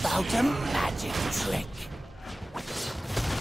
about a magic trick?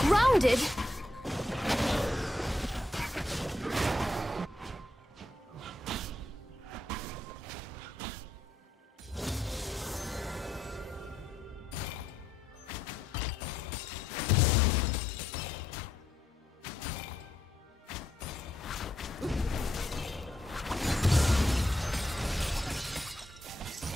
Grounded?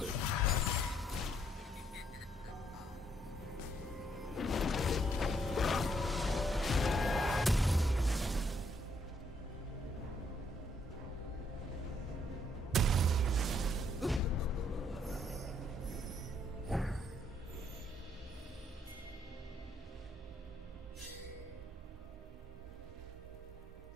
Google.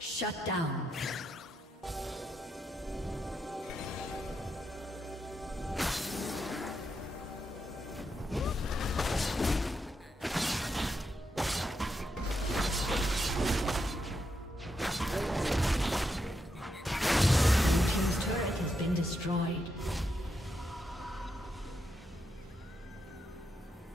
Shut down.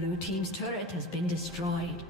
Blue Team's turret has been destroyed.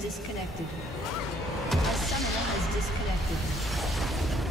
disconnected. A summoner has disconnected.